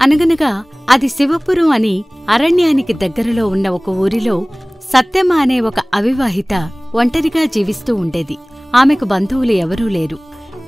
అనగనగా అది శివపురం అని అరణ్యానికి దగ్గరలో ఉన్న ఒక ఊరిలో సత్యమ అనే ఒక అవివాహిత ఒంటరిగా జీవిస్తూ ఉండేది. ఆమెకు బంధువులు ఎవరూ లేరు.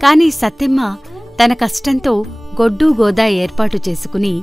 కాని సత్యమ్మ తన కష్టంతో గొడ్డు గోదా ఏర్పాటు చేసుకుని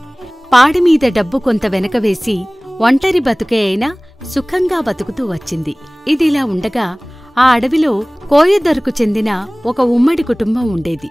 పాడిమీద డబ్బు కొంత వెనకవేసి ఒంటరి బతుకే అయినా సుఖంగా బతుకుతూ వచ్చింది. ఇదిలా ఉండగా ఆ అడవిలో కోయదొరకు చెందిన ఒక ఉమ్మడి కుటుంబం ఉండేది.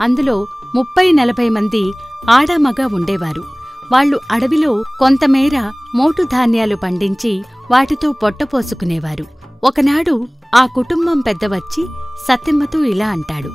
అందులో ముప్పై నలభై మంది ఆడామగ ఉండేవారు. వాళ్ళు అడవిలో కొంతమేర మోటు ధాన్యాలు పండించి వాటితో పొట్టపోసుకునేవారు ఒకనాడు ఆ కుటుంబం పెద్ద వచ్చి సత్యమ్మతో ఇలా అంటాడు.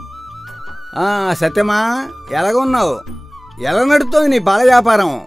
ఆ, సత్యమా ఎలాగున్నావు ఎలా నడుతోంది నీ పాల వ్యాపారం?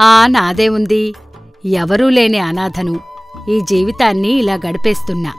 ఆ నాదే ఉంది. ఎవరూ లేని అనాథను. ఈ జీవితాన్ని ఇలా గడిపేస్తున్నా.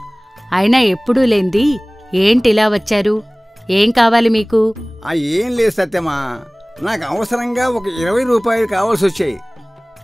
అయినా ఎప్పుడూ లేంది. ఏంటిలా వచ్చారు? ఏం కావాలి మీకు? ఆ ఏం లేదు సత్యమా. నాకు అవసరంగా ఒక ఇరవై రూపాయలు కావాల్సి వచ్చాయి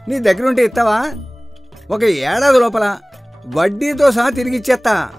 నీ దగ్గరుంటే ఇస్తావా? ఒక ఏడాది లోపల వడ్డీతో సహా తిరిగి ఇచ్చేస్తా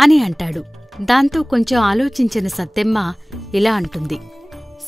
అని అంటాడు. దాంతో కొంచెం ఆలోచించిన సత్తెమ్మ ఇలా అంటుంది.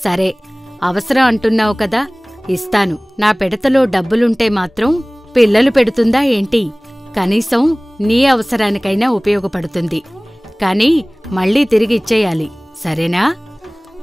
సరే అవసరం అంటున్నావు కదా ఇస్తాను. నా పెడతలో డబ్బులుంటే మాత్రం పిల్లలు పెడుతుందా ఏంటి? కనీసం నీ అవసరానికైనా ఉపయోగపడుతుంది. కాని మళ్ళీ తిరిగి ఇచ్చేయాలి. సరేనా?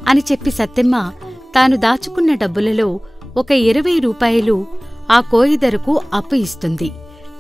అని చెప్పి సత్తెమ్మ తాను దాచుకున్న డబ్బులలో ఒక ఇరవై రూపాయలు ఆ కోయిదొరకు అప్పు ఇస్తుంది.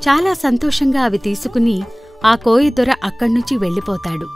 చాలా సంతోషంగా అవి తీసుకుని ఆ కోయిదొర అక్కడ్నుంచి వెళ్ళిపోతాడు.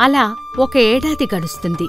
అలా ఒక ఏడాది గడుస్తుంది.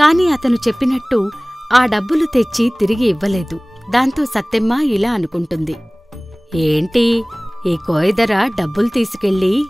కాని అతను చెప్పినట్టు ఆ డబ్బులు తెచ్చి తిరిగి ఇవ్వలేదు. దాంతో సత్తెమ్మ ఇలా అనుకుంటుంది. ఏంటి? ఈ కోయిదర డబ్బులు తీసుకెళ్ళి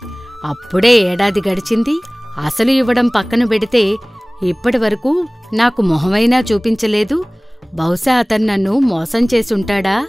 అప్పుడే ఏడాది గడిచింది. అసలు ఇవ్వడం పక్కన పెడితే ఇప్పటివరకు నాకు మొహమైనా చూపించలేదు. బహుశా అతను నన్ను మోసం చేసుంటాడా?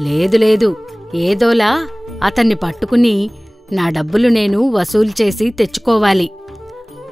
లేదు లేదు. ఏదోలా అతన్ని పట్టుకుని నా డబ్బులు నేను వసూలు చేసి తెచ్చుకోవాలి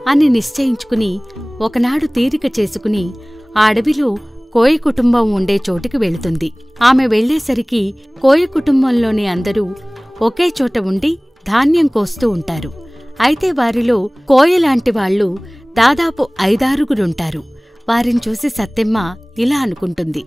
అని నిశ్చయించుకుని ఒకనాడు తీరిక చేసుకుని ఆ అడవిలో కోయ కుటుంబం ఉండే చోటికి వెళుతుంది. ఆమె వెళ్ళేసరికి కోయ కుటుంబంలోని అందరూ ఒకే చోట ఉండి ధాన్యం కోస్తూ ఉంటారు. అయితే వారిలో కోయలాంటి వాళ్ళు దాదాపు ఐదారుగురుంటారు. వారిని చూసి సత్తెమ్మ ఇలా అనుకుంటుంది.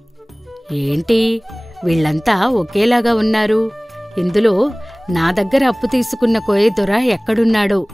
ఏంటి? వీళ్ళంతా ఒకేలాగా ఉన్నారు. ఇందులో నా దగ్గర అప్పు తీసుకున్న కోయదొర ఎక్కడున్నాడో.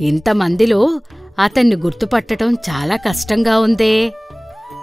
ఇంతమందిలో అతన్ని గుర్తుపట్టడం చాలా కష్టంగా ఉందే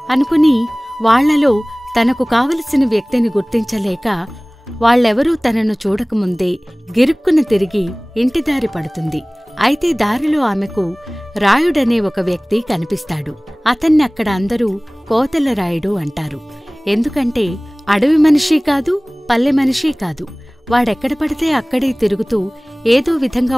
అనుకుని వాళ్ళలో తనకు కావలసిన వ్యక్తిని గుర్తించలేక వాళ్ళెవరూ తనను చూడకముందే గిరుక్కున తిరిగి ఇంటిదారి పడుతుంది. అయితే దారిలో ఆమెకు రాయుడనే ఒక వ్యక్తి కనిపిస్తాడు. అతన్ని అక్కడ అందరూ కోతల రాయుడు అంటారు. ఎందుకంటే అడవి మనిషి కాదు పల్లె మనిషి కాదు. వాడెక్కడ పడితే అక్కడే తిరుగుతూ ఏదో విధంగా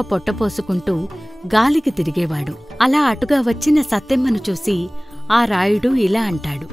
పొట్టపోసుకుంటూ గాలికి తిరిగేవాడు. అలా అటుగా వచ్చిన సత్తెమ్మను చూసి ఆ రాయుడు ఇలా అంటాడు.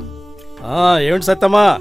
ఏమిటి సత్యమ్మా?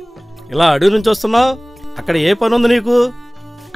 ఇలా అడవి నుంచి వస్తున్నావు? అక్కడ ఏ పని ఉంది నీకు?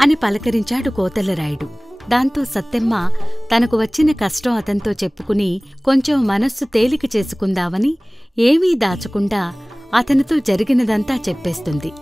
అని పలకరించాడు కోతలరాయుడు దాంతో సత్తెమ్మ తనకు వచ్చిన కష్టం అతనితో చెప్పుకుని కొంచెం మనస్సు తేలిక చేసుకుందామని ఏమీ దాచకుండా అతనితో జరిగినదంతా చెప్పేస్తుంది.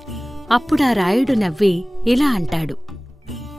అప్పుడా రాయుడు నవ్వి ఇలా అంటాడు.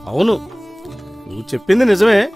అవును నువ్వు చెప్పింది నిజమే.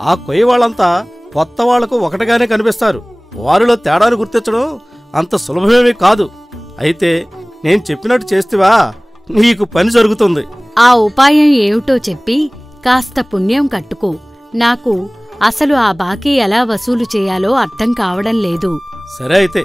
ఆ కొయ్య వాళ్ళంతా కొత్త వాళ్ళకు ఒకటిగానే కనిపిస్తారు. వారిలో తేడాను గుర్తించడం అంత సులభమేమీ కాదు. అయితే నేను చెప్పినట్టు చేస్తేవా? నీకు పని జరుగుతుంది. ఆ ఉపాయం ఏమిటో చెప్పి కాస్త పుణ్యం కట్టుకో. నాకు అసలు ఆ బాకీ ఎలా వసూలు చేయాలో అర్థం కావడం లేదు. సరే అయితే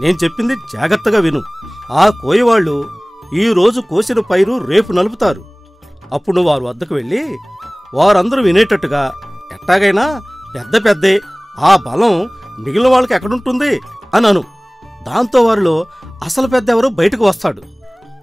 నేను చెప్పింది జాగ్రత్తగా విను. ఆ కోయవాళ్ళు ఈ రోజు కోసిన పైరు రేపు నలుపుతారు. అప్పుడు వారు వద్దకు వెళ్ళి వారందరూ వినేటట్టుగా ఎట్టాగైనా పెద్ద పెద్దే ఆ బలం మిగిలిన వాళ్ళకి ఎక్కడుంటుంది అని అను దాంతో వారిలో అసలు పెద్ద ఎవరో బయటకు వస్తాడు.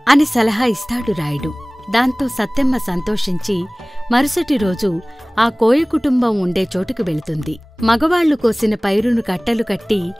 అని సలహా ఇస్తాడు రాయుడు. దాంతో సత్తెమ్మ సంతోషించి మరుసటి రోజు ఆ కోయ కుటుంబం ఉండే చోటుకు వెళుతుంది. మగవాళ్ళు కోసిన పైరును కట్టలు కట్టి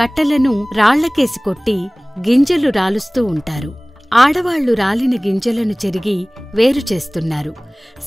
కట్టలను రాళ్ళకేసి కొట్టి గింజలు రాలుస్తూ ఉంటారు. ఆడవాళ్ళు రాలిన గింజలను చెరిగి వేరు చేస్తున్నారు.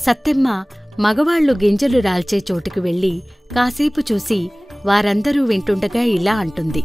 సత్తెమ్మ మగవాళ్ళు గింజలు రాల్చే చోటుకు వెళ్ళి కాసేపు చూసి వారందరూ వింటుండగా ఇలా అంటుంది.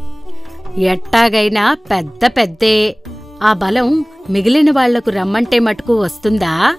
ఎట్టాగైనా పెద్ద పెద్దే ఆ బలం మిగిలిన వాళ్ళకు రమ్మంటే మటుకు వస్తుందా?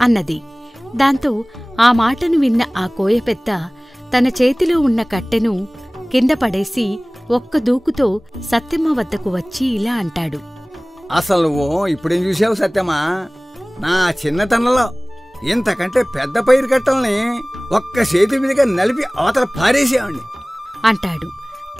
అన్నది. దాంతో ఆ మాటను విన్న ఆ కోయపెద్ద తన చేతిలో ఉన్న కట్టెను కింద పడేసి ఒక్క దూకుతో సత్యమ్మ వద్దకు వచ్చి ఇలా అంటాడు. అసలు నువ్వు ఇప్పుడేం చూసావు సత్యమా నా చిన్నతనంలో ఇంతకంటే పెద్ద పైరు కట్టల్ని ఒక్క చేతి మీదుగా నలిపి అవతల పారేసేవాడిని. అంటాడు.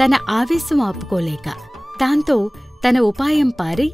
తన ఆవేశం ఆపుకోలేక దాంతో తన ఉపాయం పారి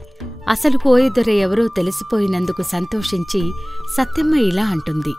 అసలు కోయదొర ఎవరో తెలిసిపోయినందుకు సంతోషించి సత్యమ్మ ఇలా అంటుంది.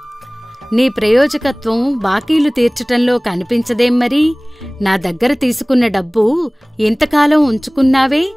నీ ప్రయోజకత్వం బాకీలు తీర్చటంలో కనిపించదేం మరి? నా దగ్గర తీసుకున్న డబ్బు ఇంతకాలం ఉంచుకున్నావే?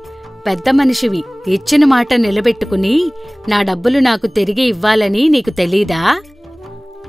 పెద్ద మనిషివి ఇచ్చిన మాట నిలబెట్టుకుని నా డబ్బులు నాకు తిరిగి ఇవ్వాలని నీకు తెలీదా?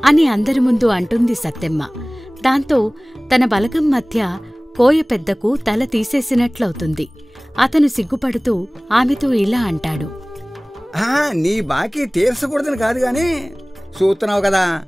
అని అందరి ముందు అంటుంది సత్తెమ్మ దాంతో తన బలగం మధ్య కోయ పెద్దకు తల తీసేసినట్లవుతుంది. అతను సిగ్గుపడుతూ ఆమెతో ఇలా అంటాడు. ఆ, నీ బాకీ తీర్చకూడదని కాదు కానీ చూస్తున్నావు కదా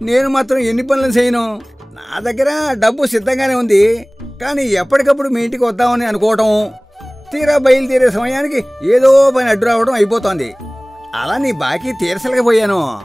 నేను మాత్రం ఎన్ని పనులు చేయను. నా దగ్గర డబ్బు సిద్ధంగానే ఉంది కానీ ఎప్పటికప్పుడు మీ ఇంటికి వద్దామని అనుకోవటం తీరా బయలుదేరే సమయానికి ఏదో పని అడ్డు రావడం అయిపోతోంది. అలా నీ బాకీ తీర్చలేకపోయాను.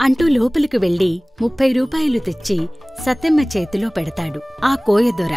అంటూ లోపలికి వెళ్ళి ముప్పై రూపాయలు తెచ్చి సత్తెమ్మ చేతిలో పెడతాడు ఆ కోయదొర.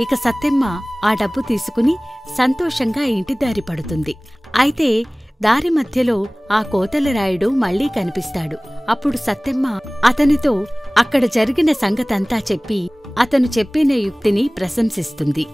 ఇక సత్తెమ్మ ఆ డబ్బు తీసుకుని సంతోషంగా ఇంటి దారి పడుతుంది. అయితే దారి మధ్యలో ఆ కోతలరాయుడు మళ్ళీ కనిపిస్తాడు. అప్పుడు సత్తెమ్మ అతనితో అక్కడ జరిగిన సంగతంతా చెప్పి అతను చెప్పిన యుక్తిని ప్రశంసిస్తుంది.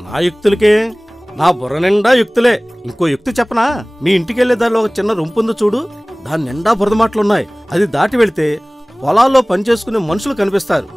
నా యుక్తులకే నా బుర్ర నిండా యుక్తులే. ఇంకో యుక్తి చెప్పనా? మీ ఇంటికెళ్ళే దారిలో ఒక చిన్న రొంపుంది చూడు. దాని నిండా బురదమాటలున్నాయి అది దాటి వెళితే పొలాల్లో పనిచేసుకునే మనుషులు కనిపిస్తారు.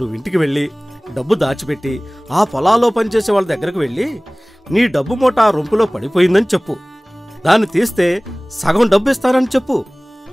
నువ్వు ఇంటికి వెళ్ళి డబ్బు దాచిపెట్టి ఆ పొలాల్లో పనిచేసే వాళ్ళ దగ్గరకు వెళ్ళి నీ డబ్బు మూట ఆ రొంపులో పడిపోయిందని చెప్పు. దాన్ని తీస్తే సగం డబ్బు ఇస్తారని చెప్పు.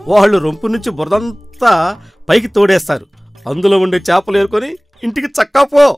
వాళ్ళు రొంపు నుంచి బురదంతా పైకి తోడేస్తారు. అందులో ఉండే చేపలు ఏరుకొని ఇంటికి చక్కపో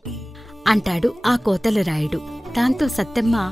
అంటాడు ఆ కోతలరాయుడు దాంతో సత్తెమ్మ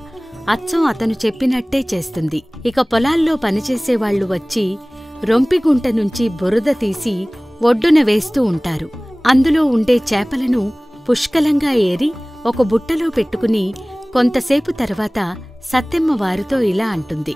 అచ్చం అతను చెప్పినట్టే చేస్తుంది. ఇక పొలాల్లో పనిచేసేవాళ్ళు వచ్చి రొంపిగుంట నుంచి బురద తీసి ఒడ్డున వేస్తూ ఉంటారు. అందులో ఉండే చేపలను పుష్కలంగా ఏరి ఒక బుట్టలో పెట్టుకుని కొంతసేపు తర్వాత సత్తెమ్మ వారితో ఇలా అంటుంది.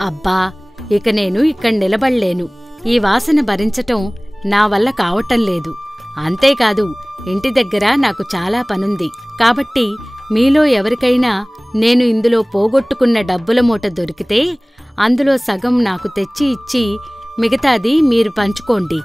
అబ్బా ఇక నేను ఇక్కడ నిలబడలేను. ఈ వాసన భరించటం నా వల్ల కావటం లేదు. అంతేకాదు ఇంటి దగ్గర నాకు చాలా పనుంది. కాబట్టి మీలో ఎవరికైనా నేను ఇందులో పోగొట్టుకున్న డబ్బుల మూట దొరికితే అందులో సగం నాకు తెచ్చి ఇచ్చి మిగతాది మీరు పంచుకోండి.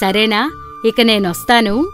సరేనా? ఇక నేనొస్తాను.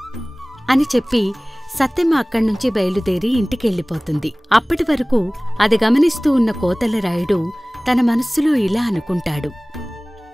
అని చెప్పి సత్యమ్మ అక్కడ్నుంచి బయలుదేరి ఇంటికెళ్ళిపోతుంది. అప్పటి వరకు అది గమనిస్తూ ఉన్న కోతలరాయుడు తన మనస్సులో ఇలా అనుకుంటాడు.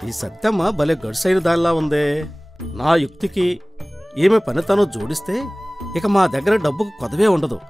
ఈ సత్యమ్మ భలే గడుసైన దానిలా ఉందే. నా యుక్తికి ఈమె పనితనం జోడిస్తే ఇక మా దగ్గర డబ్బుకు కొదవే ఉండదు.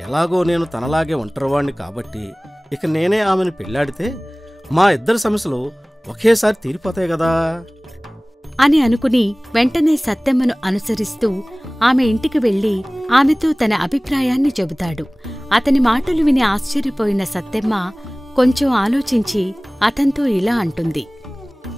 ఎలాగో నేను తనలాగే ఒంటరివాణ్ణి కాబట్టి ఇక నేనే ఆమెను పెళ్ళాడితే మా ఇద్దరి సమస్యలు ఒకేసారి తీరిపోతాయి కదా. అని అనుకుని వెంటనే సత్తెమ్మను అనుసరిస్తూ ఆమె ఇంటికి వెళ్ళి ఆమెతో తన అభిప్రాయాన్ని చెబుతాడు. అతని మాటలు విని ఆశ్చర్యపోయిన సత్తెమ్మ కొంచెం ఆలోచించి అతనితో ఇలా అంటుంది.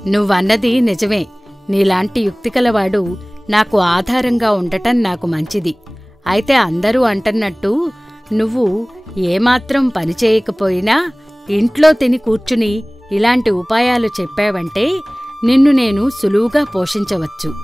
నువ్వన్నది నిజమే. నీలాంటి యుక్తికలవాడు నాకు ఆధారంగా ఉండటం నాకు మంచిది. అయితే అందరూ అంటన్నట్టు నువ్వు ఏమాత్రం పనిచేయకపోయినా ఇంట్లో తిని కూర్చుని ఇలాంటి ఉపాయాలు చెప్పావంటే నిన్ను నేను సులువుగా పోషించవచ్చు.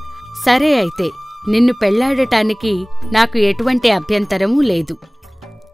సరే అయితే నిన్ను పెళ్ళాడటానికి నాకు ఎటువంటి అభ్యంతరమూ లేదు.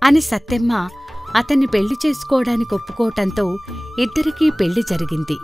అని సత్తెమ్మ అతన్ని పెళ్ళి చేసుకోవడానికి ఒప్పుకోవటంతో ఇద్దరికీ పెళ్ళి జరిగింది.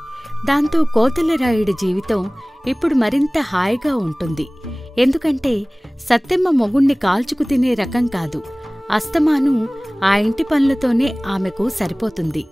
దాంతో కోతలరాయుడి జీవితం ఇప్పుడు మరింత హాయిగా ఉంటుంది. ఎందుకంటే సత్తెమ్మ మొగుణ్ణి కాల్చుకు తినే రకం కాదు. అస్తమాను ఆ ఇంటి పనులతోనే ఆమెకు సరిపోతుంది.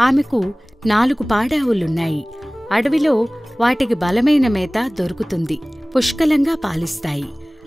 ఆమెకు నాలుగు పాడావులున్నాయి. అడవిలో వాటికి బలమైన మేత దొరుకుతుంది. పుష్కలంగా పాలిస్తాయి.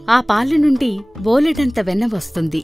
ఆ పాలు నుండి బోలెడంత వెన్న వస్తుంది.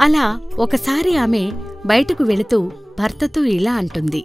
అలా ఒకసారి ఆమె బయటకు వెళుతూ భర్తతో ఇలా అంటుంది.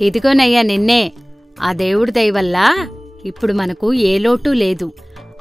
ఇదిగోనయ్యా నిన్నే. ఆ దేవుడి దయవల్ల ఇప్పుడు మనకు ఏ లోటు లేదు.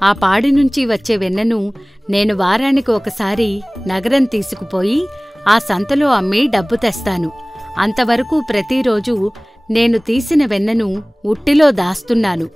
ఆ పాడి నుంచి వచ్చే వెన్నను నేను వారానికి ఒకసారి నగరం తీసుకుపోయి ఆ సంతలో అమ్మి డబ్బు తెస్తాను. అంతవరకు ప్రతిరోజు నేను తీసిన వెన్నను ఉట్టిలో దాస్తున్నాను.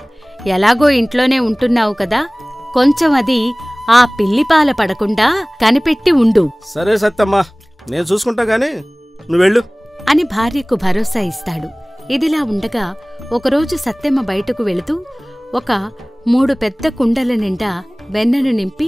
ఎలాగో ఇంట్లోనే ఉంటున్నావు కదా కొంచెం అది ఆ పిల్లిపాల పడకుండా కనిపెట్టి ఉండు. సరే సత్యమ్మ నేను చూసుకుంటా గానీ నువ్వెళ్ళు అని భార్యకు భరోసా ఇస్తాడు. ఇదిలా ఉండగా ఒకరోజు సత్యమ్మ బయటకు వెళుతూ ఒక మూడు పెద్ద కుండల నిండా వెన్నను నింపి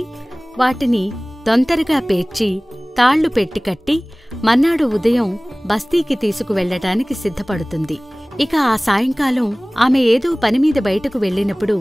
వాటిని తొందరగా పేర్చి తాళ్ళు పెట్టి కట్టి మన్నాడు ఉదయం బస్తీకి తీసుకువెళ్ళటానికి సిద్ధపడుతుంది. ఇక ఆ సాయంకాలం ఆమె ఏదో పనిమీద బయటకు వెళ్ళినప్పుడు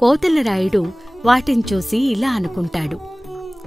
కోతలరాయుడు వాటిని చూసి ఇలా అనుకుంటాడు.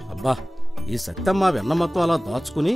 అబ్బా ఈ సత్యమ్మ వెన్న మొత్తం అలా దాచుకుని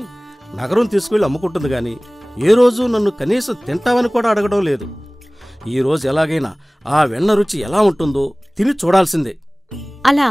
నగరం తీసుకువెళ్ళి అమ్ముకుంటుంది గాని ఏ రోజు నన్ను కనీసం తింటావని కూడా అడగడం లేదు. ఈ రోజు ఎలాగైనా ఆ వెన్న రుచి ఎలా ఉంటుందో తిని చూడాల్సిందే. అలా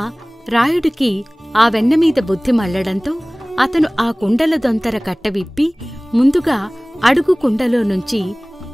రాయుడికి ఆ వెన్న మీద బుద్ధి మళ్ళడంతో అతను ఆ కుండల దొంతర కట్ట విప్పి ముందుగా అడుగు కుండలో నుంచి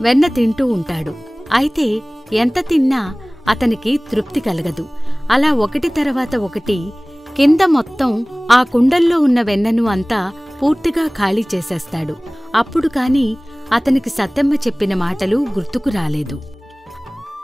వెన్న తింటూ ఉంటాడు. అయితే ఎంత తిన్నా అతనికి తృప్తి కలగదు. అలా ఒకటి తర్వాత ఒకటి కింద మొత్తం ఆ కుండల్లో ఉన్న వెన్నను అంతా పూర్తిగా ఖాళీ చేసేస్తాడు. అప్పుడు కాని అతనికి సత్తెమ్మ చెప్పిన మాటలు గుర్తుకు రాలేదు.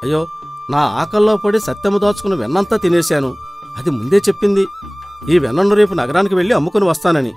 అయ్యో నా ఆకల్లో పడి సత్యమ్మ దాచుకున్న వెన్నంతా తినేశాను. అది ముందే చెప్పింది. ఈ వెన్నను రేపు నగరానికి వెళ్ళి అమ్ముకుని వస్తానని.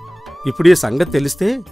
ఇప్పుడు ఈ సంగతి తెలిస్తే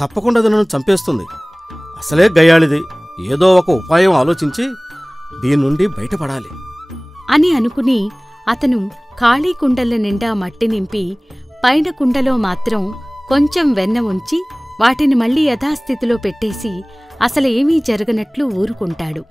తప్పకుండా అది నన్ను చంపేస్తుంది. అసలే గయాళిది ఏదో ఒక ఉపాయం ఆలోచించి దీని నుండి బయటపడాలి. అని అనుకుని అతను ఖాళీ కుండల నిండా మట్టి నింపి పైన కుండలో మాత్రం కొంచెం వెన్న ఉంచి వాటిని మళ్ళీ యథాస్థితిలో పెట్టేసి అసలు ఏమీ జరగనట్లు ఊరుకుంటాడు.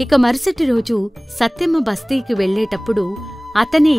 ఇక మరుసటి రోజు సత్యమ్మ బస్తీకి వెళ్ళేటప్పుడు అతనే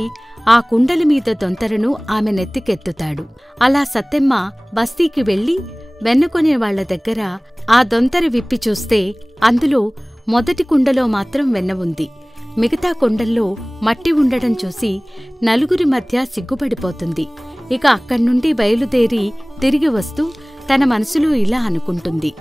ఆ కుండల మీద దొంతరను ఆమె నెత్తికెత్తుతాడు. అలా సత్యమ్మ బస్తీకి వెళ్ళి వెన్నుకొనే వాళ్ళ దగ్గర ఆ దొంతర విప్పి చూస్తే అందులో మొదటి కుండలో మాత్రం వెన్న ఉంది. మిగతా కుండల్లో మట్టి ఉండడం చూసి నలుగురి మధ్య సిగ్గుపడిపోతుంది. ఇక అక్కడ్నుండి బయలుదేరి తిరిగి వస్తూ తన మనసులో ఇలా అనుకుంటుంది.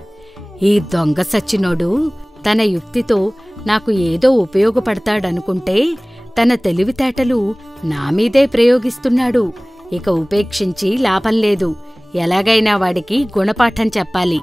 ఈ దొంగ సచ్చినోడు తన యుక్తితో నాకు ఏదో ఉపయోగపడతాడనుకుంటే తన తెలివితేటలు నా మీదే ప్రయోగిస్తున్నాడు. ఇక ఉపేక్షించి లాభం లేదు. ఎలాగైనా వాడికి గుణపాఠం చెప్పాలి.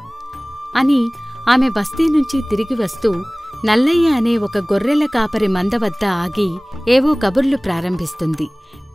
అని ఆమె బస్తీ నుంచి తిరిగి వస్తూ నల్లయ్య అనే ఒక గొర్రెల కాపరి మంద వద్ద ఆగి ఏవో కబుర్లు ప్రారంభిస్తుంది.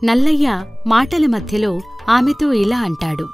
నల్లయ్య మాటల మధ్యలో ఆమెతో ఇలా అంటాడు.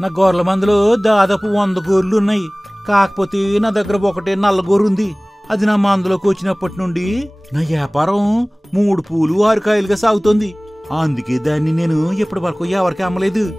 నా గొర్రెల మందులో దాదాపు వంద గొర్రెలు ఉన్నాయి. కాకపోతే నా దగ్గర ఒకటే నల్ల గొర్రె ఉంది. అది నా మందులోకి వచ్చినప్పటి నుండి నా వ్యాపారం మూడు పూలు ఆరుకాయలుగా సాగుతుంది సాగుతోంది. అందుకే దాన్ని నేను ఇప్పటి వరకు ఎవరికి అమ్మలేదు.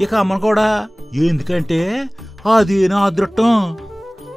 ఇక అమ్మను కూడా. ఎందుకంటే అది నా అదృష్టం?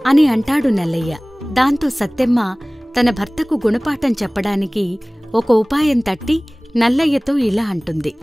అని అంటాడు నల్లయ్య. దాంతో సత్తెమ్మ తన భర్తకు గుణపాఠం చెప్పడానికి ఒక ఉపాయం తట్టి నల్లయ్యతో ఇలా అంటుంది.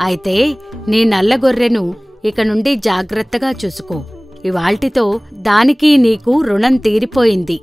అయితే నీ నల్లగొర్రెను ఇక నుండి జాగ్రత్తగా చూసుకో. ఇవాల్టితో దానికి నీకు రుణం తీరిపోయింది.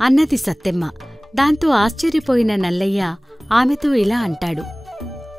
అన్నది సత్తెమ్మ దాంతో ఆశ్చర్యపోయిన నల్లయ్య ఆమెతో ఇలా అంటాడు.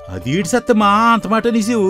అది ఏటి సత్తమా అంత మాట నీసేవు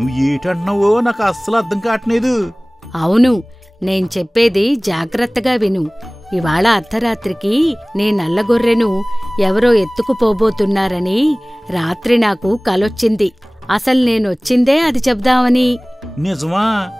నువ్వు ఏటంటున్నావో నాకు అస్సలు అర్థం కావట్లేదు. అవును నేను చెప్పేది జాగ్రత్తగా విను. ఇవాళ అర్ధరాత్రికి నీ నల్లగొర్రెను ఎవరో ఎత్తుకుపోబోతున్నారని రాత్రి నాకు కలొచ్చింది. అసలు నేనొచ్చిందే అది చెప్దామని నిజమా?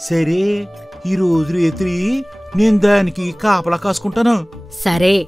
సరే ఈ రోజు రాత్రి నేను దానికి కాపలా కాసుకుంటాను. సరే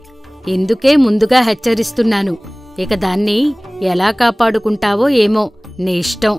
ఇందుకే ముందుగా హెచ్చరిస్తున్నాను. ఇక దాన్ని ఎలా కాపాడుకుంటావో ఏమో నీ ఇష్టం.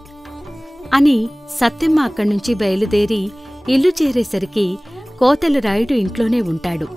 అని సత్యమ్మ అక్కడి నుంచి బయలుదేరి ఇల్లు చేరేసరికి కోతలు రాయుడు ఇంట్లోనే ఉంటాడు.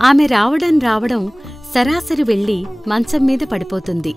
ఆమె రావడం రావడం సరాసరి వెళ్ళి మంచం మీద పడిపోతుంది.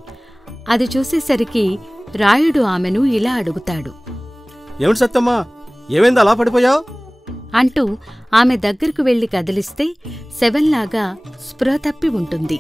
అది చూసేసరికి రాయుడు ఆమెను ఇలా అడుగుతాడు. ఏమిటి సత్యమ్మ? ఏమైంది? అలా పడిపోయావు? అంటూ ఆమె దగ్గరకు వెళ్ళి కదిలిస్తే శవంలాగా స్పృహ తప్పి ఉంటుంది.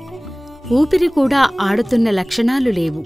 ఊపిరి కూడా ఆడుతున్న లక్షణాలు లేవు.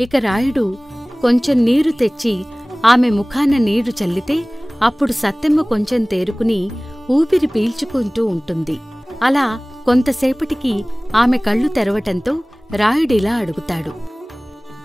ఇక రాయుడు కొంచెం నీరు తెచ్చి ఆమె ముఖాన నీరు చల్లితే అప్పుడు సత్తెమ్మ కొంచెం తేరుకుని ఊపిరి పీల్చుకుంటూ ఉంటుంది. అలా కొంతసేపటికి ఆమె కళ్ళు తెరవటంతో రాయుడిలా అడుగుతాడు.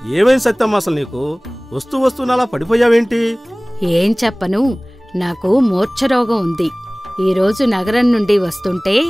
ఏమైంది సత్యమ్మ అసలు నీకు? వస్తూ అలా పడిపోయావేంటి? ఏం చెప్పను నాకు మూర్ఛరోగం ఉంది. ఈరోజు నగరం నుండి వస్తుంటే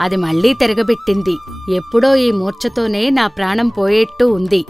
అది మళ్ళీ తిరగబెట్టింది. ఎప్పుడో ఈ మూర్ఛతోనే నా ప్రాణం పోయేట్టు ఉంది.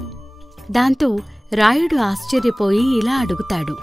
దాంతో రాయుడు ఆశ్చర్యపోయి ఇలా అడుగుతాడు.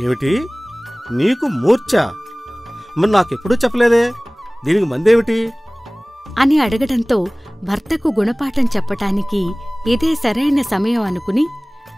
ఏమిటి? నీకు మూర్ఛ. మరి నాకెప్పుడూ చెప్పలేదే? దీనికి మందేమిటి? అని అడగడంతో భర్తకు గుణపాఠం చెప్పటానికి ఇదే సరైన సమయం అనుకుని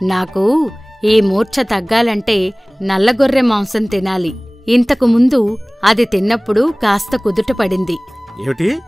నాకు ఈ మూర్ఛ తగ్గాలంటే నల్లగొర్రె మాంసం తినాలి. ఇంతకు ముందు అది తిన్నప్పుడు కాస్త కుదుట పడింది. ఏమిటి?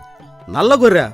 నల్లగొర్రె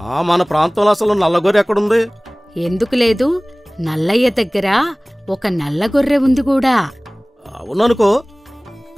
ఆ మన ప్రాంతంలో అసలు నల్లగొర్రె ఎక్కడుంది? ఎందుకు లేదు? నల్లయ్య దగ్గర ఒక నల్లగొర్రె ఉంది కూడా. అవుననుకో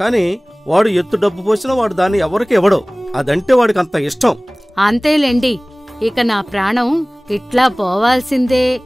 కానీ వాడు ఎత్తు డబ్బు పోసినా వాడు దాన్ని ఎవరికి ఇవ్వడు. అదంటే వాడికి అంత ఇష్టం. అంతేలేండి. ఇక నా ప్రాణం ఇట్లా పోవాల్సిందే.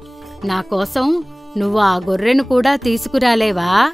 నా కోసం నువ్వు ఆ గొర్రెను కూడా తీసుకురాలేవా?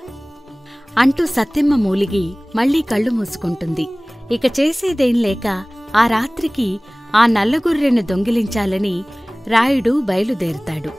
అంటూ సత్యమ్మ మూలిగి మళ్ళీ కళ్ళు మూసుకుంటుంది. ఇక చేసేదేం లేక ఆ రాత్రికి ఆ నల్లగొర్రెను దొంగిలించాలని రాయుడు బయలుదేరుతాడు.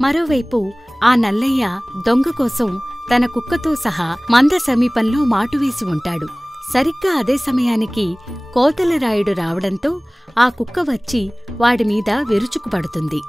మరోవైపు ఆ నల్లయ్య దొంగ కోసం తన కుక్కతో సహా మంద సమీపంలో మాటువేసి ఉంటాడు. సరిగ్గా అదే సమయానికి కోతలరాయుడు రావడంతో ఆ కుక్క వచ్చి వాడి మీద విరుచుకుపడుతుంది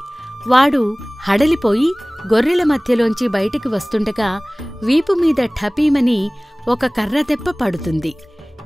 వాడు హడలిపోయి గొర్రెల మధ్యలోంచి బయటికి వస్తుండగా వీపు మీద ఠపీమని ఒక కర్ర పడుతుంది.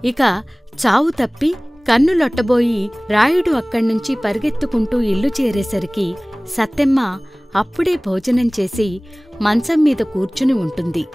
ఇక చావు తప్పి కన్నులొట్టబోయి రాయుడు అక్కడ్నుంచి పరిగెత్తుకుంటూ ఇల్లు చేరేసరికి సత్తెమ్మ అప్పుడే భోజనం చేసి మంచం మీద కూర్చుని ఉంటుంది.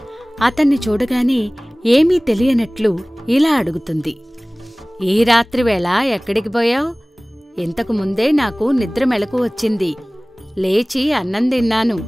అతన్ని చూడగానే ఏమీ తెలియనట్లు ఇలా అడుగుతుంది. ఈ రాత్రివేళ ఎక్కడికి పోయావు? ఇంతకు ముందే నాకు నిద్ర మెలకు వచ్చింది. లేచి అన్నం తిన్నాను.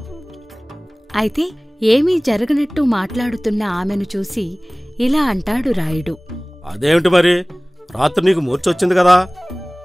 అయితే ఏమీ జరగనట్టు మాట్లాడుతున్న ఆమెను చూసి ఇలా అంటాడు రాయుడు. అదేమిటి మరి? రాత్రి నీకు మూర్చొచ్చింది కదా?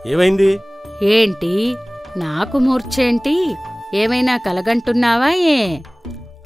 ఏమైంది? ఏంటి? నాకు మూర్ఛేంటి ఏమైనా కలగంటున్నావా ఏ?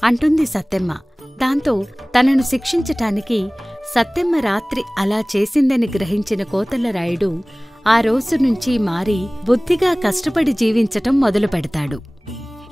అంటుంది సత్తెమ్మ దాంతో తనను శిక్షించటానికి సత్తెమ్మ రాత్రి అలా చేసిందని గ్రహించిన కోతలరాయుడు ఆ రోజు నుంచి మారి బుద్ధిగా కష్టపడి జీవించటం మొదలు పెడతాడు.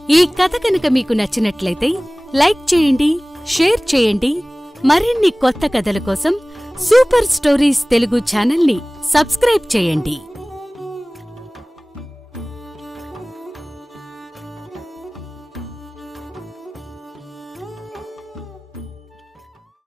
ఈ కథ కనుక మీకు నచ్చినట్లయితే లైక్ చేయండి షేర్ చేయండి. మరిన్ని కొత్త కథల కోసం సూపర్ స్టోరీస్ తెలుగు ఛానల్ని సబ్స్క్రైబ్ చేయండి.